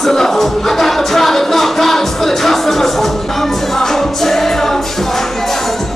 hustler. I got the private narcotics for the customers. Come to my hotel.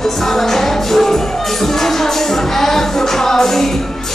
It's all I have to. After party.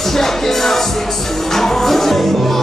Checking out six in the morning.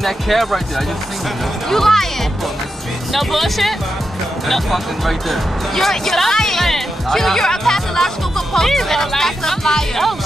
In that cab right there, I just seen you. You lying. No bullshit. That's fucking right there. You're you're lying. You, you're a pathological compulsive and obsessive liar. Oh,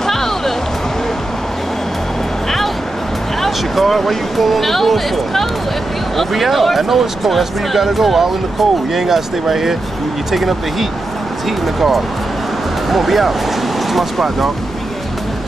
cold. Out. Out. Shakar, why you pull on the No, door it's for? Be out. I know it's cold. That's where you gotta go, out in the cold. You ain't gotta stay right here. You- You're taking up the heat. It's heat in the car. Come on, be out. It's my spot, dog.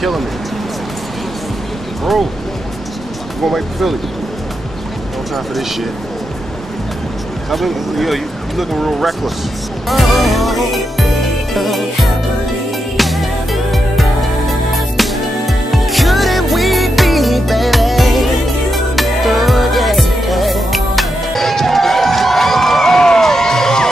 Killing me. Bro, I'm going back to Philly. No time for this shit. I've been, yo, you, you looking real reckless.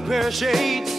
Pair of shades.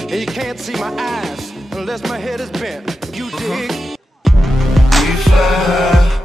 And you can't see my eyes unless my head is bent. You dig? We fly,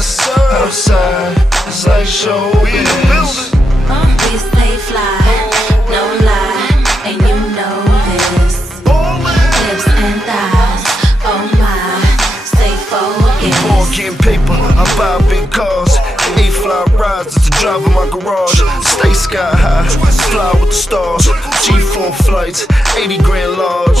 I buy big cars. Eight fly rides to drive in my garage. Stay sky high, fly with the stars. G4 flights, 80 grand large.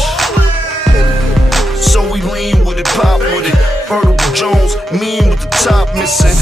So we lean with it, pop with it. Vertical Jones, mean with the top missing.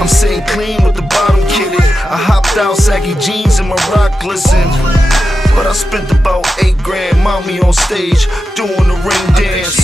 I'm sitting clean with the bottom. I hopped out, saggy jeans and my rock glisten. But I spent about eight grand, mommy on stage, doing the ring dance.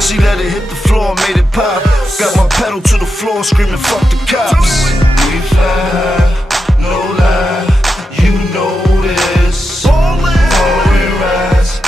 She let it hit the floor, made it pop. Got my pedal to the floor, screaming, fuck the cops. We fly, no lie, you know this. Foreign rides,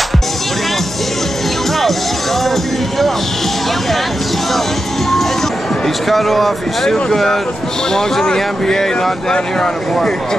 He's cut off. He's still good. Belongs in the NBA, not down here on the boardwalk.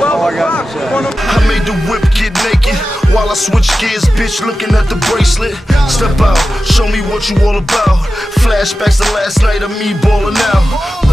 All I got to say. I made the whip get naked while I switch gears, bitch. Looking at the bracelet. Step out, show me what you all about. Flashbacks to last night of me balling out.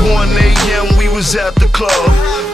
1 a.m. we was at the club.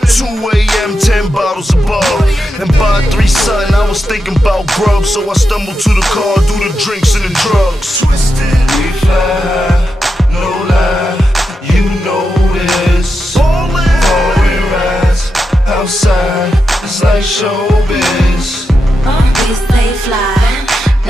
2 a.m. 10 bottles above. And by 3 something I was thinking about grub, so I stumbled to the car, do the drinks and the drugs. Twisted, we fly, outside, it's like showbiz. We stay fly,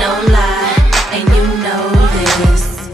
no lie, and you know this.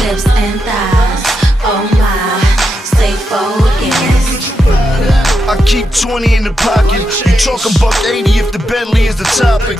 Lips and thighs, oh my, stay focused. I keep 20 in the pocket. You talking buck 80 if the Bentley is the topic.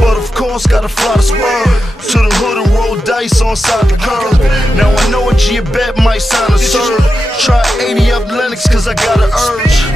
But of course, gotta fly the spur to the hood and roll dice on side the curb. Now I know a G bet might sign a serve. Try 80 up Lenox cause I got an urge.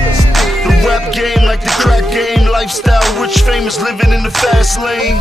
Rich, famous, living in the fast lane.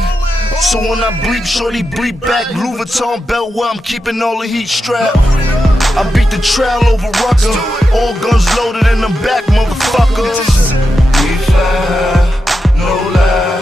So when I bleep, shorty bleep back. Louis Vuitton belt where I'm keeping all the heat strapped. I beat the trail over Rucker. All guns loaded and I'm back, motherfuckers. We fly, no lie,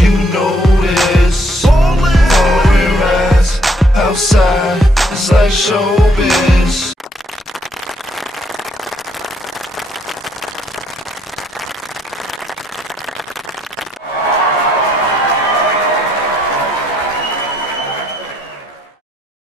you know this. Foreign rides outside, it's like showbiz.